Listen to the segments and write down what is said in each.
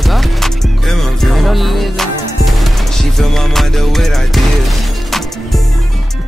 was up. In my room. She fill my mind up with ideas.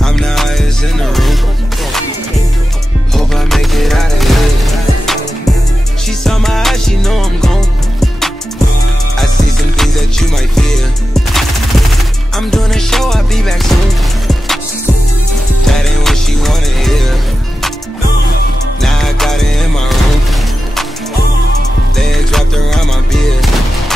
I'm the highest in the room.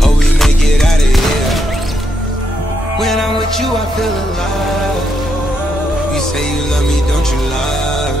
Hope we make it out of here. When I'm with you, I feel alive. You say you love me, don't you lie?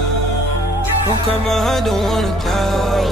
Don't cry my heart, don't wanna die.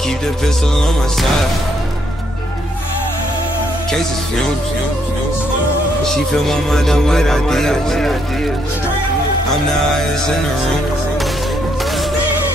Keep the pistol on my side. Cases fumes. She fill my mind up with ideas. I'm the highest in the room.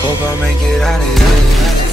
Hope I make it out of here.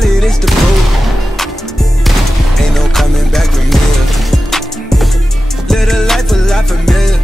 The molly, the boot. Ain't no coming back from here. A life a lot familiar.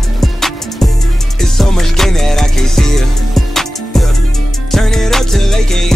It's so much gain that I can't see it. Yeah. Turn it up till they can't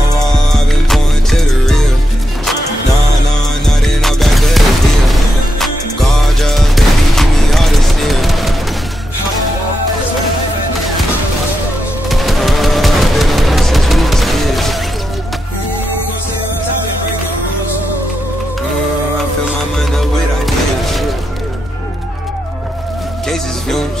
Cases fumes.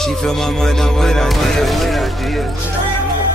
She fill my mind up with ideas.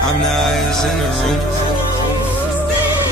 I'm the highest in the room.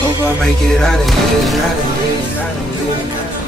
Hope I make it. Out of here. Out of here.